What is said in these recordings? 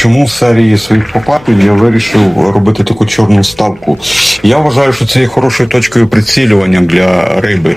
чому в серії своїх попапів я вирішив робити таку чорну ставку? Я вважаю, що це є хорошою точкою прицілювання для риби.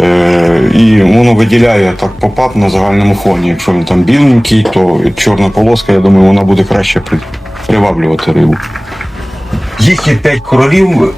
Е, і воно виділяє так попап на загальному фоні. Якщо він там біленький, то чорна полоска, я думаю, вона буде краще при- приваблювати рибу. Їх є 5 королів,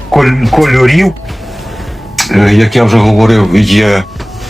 кольорів. Е, Як я вже говорив, є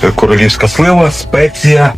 е, королівська слива, спеція.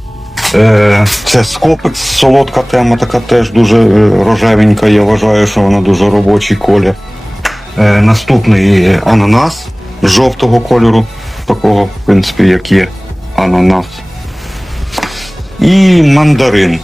Е, Це скопець, солодка тема, така теж дуже е, рожевенька. Я вважаю, що вона дуже робочий колір. Е, Наступний ананас жовтого кольору, такого, в принципі, як є ананас. І мандарин.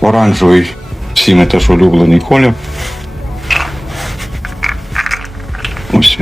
Оранжевий, всіми теж улюблений колір. Ось.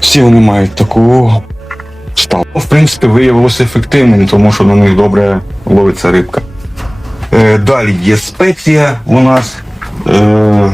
Всі вони мають таку ставку. В принципі, виявилося ефективним, тому що на них добре ловиться рибка. Е, далі є спеція у нас. Е,